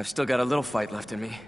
I've still got a little fight left in me.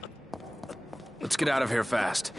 Let's get out of here fast.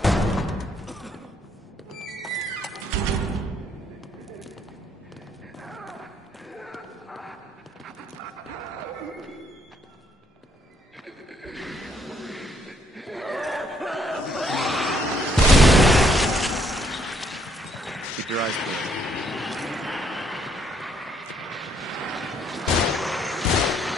Keep your eyes peeled.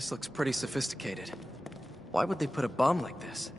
This looks pretty sophisticated. Why would they put a bomb like this?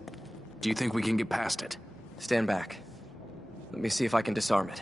Do you think we can get past it? Stand back. Let me see if I can disarm it.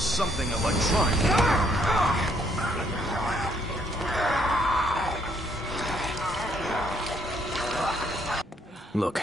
Was something electronic. Look,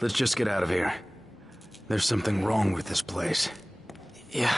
let's just get out of here. There's something wrong with this place. Yeah.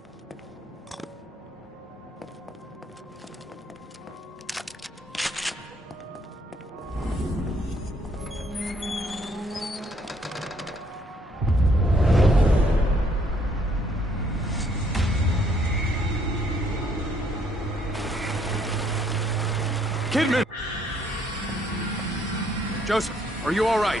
Joseph, are you all right?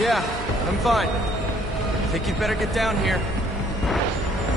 Yeah, I'm fine. I think you'd better get down here.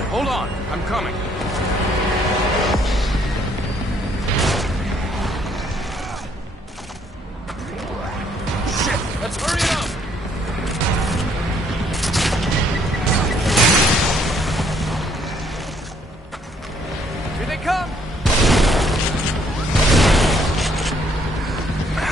Hold on, I'm coming.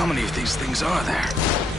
How many of these things are there?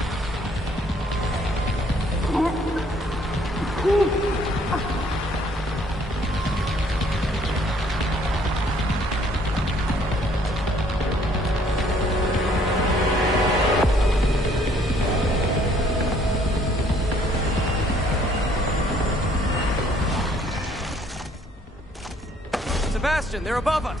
Sebastian, they're above us!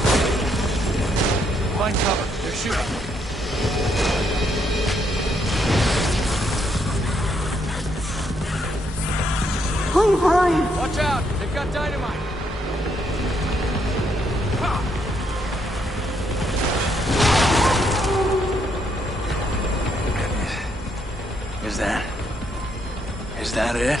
That it?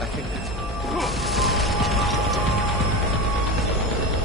I think that's...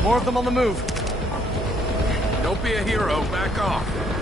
More of them on the move. Don't be a hero, back off.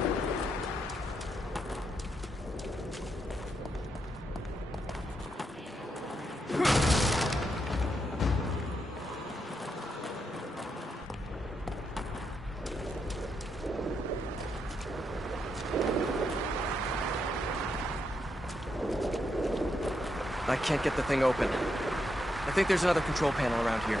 Can't get the thing open. I think there's another control panel around here.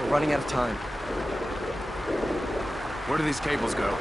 We're running out of time. Where do these cables go?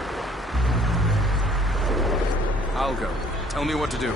I'll go. Tell me what to do.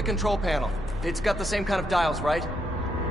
The control panel. It's got the same kind of dials, right?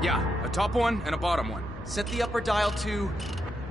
Yeah, a top one and a bottom one. Set the upper dial to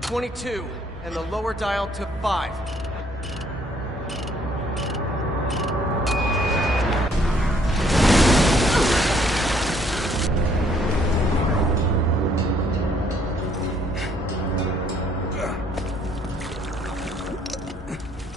22 and the lower dial to 5.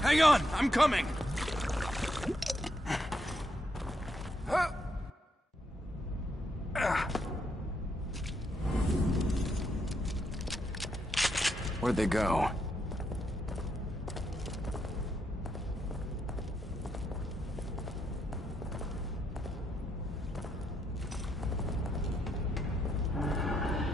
Hang on, I'm coming. Where'd they go?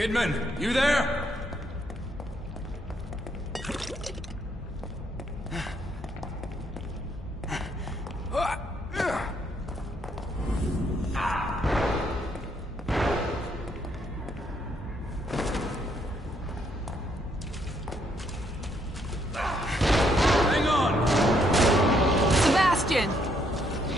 Kidman, you there?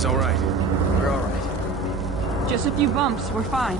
guys all right? We're all right. Just a few bumps. We're fine.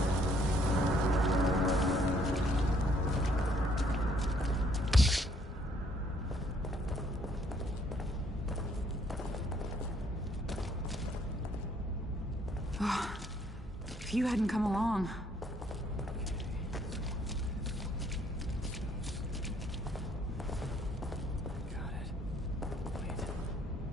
if you hadn't come along...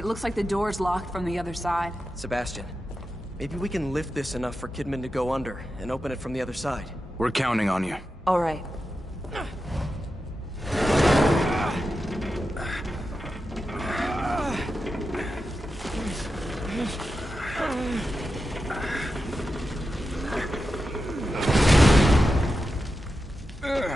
It looks like the door's locked from the other side. Sebastian, maybe we can lift this enough for Kidman to go under and open it from the other side. We're counting on you. All right.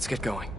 Let's get going.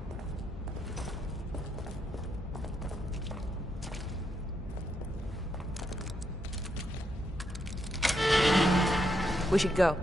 We should go.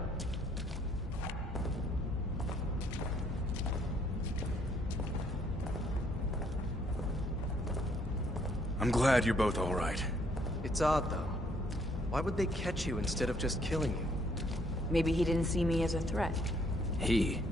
I'm glad you're both all right. It's odd, though. Why would they catch you instead of just killing you? Maybe he didn't see me as a threat. He?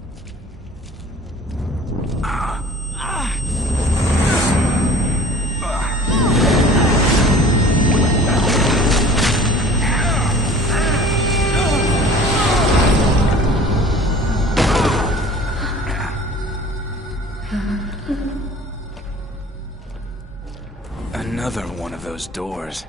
Another one of those doors.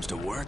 seems to work.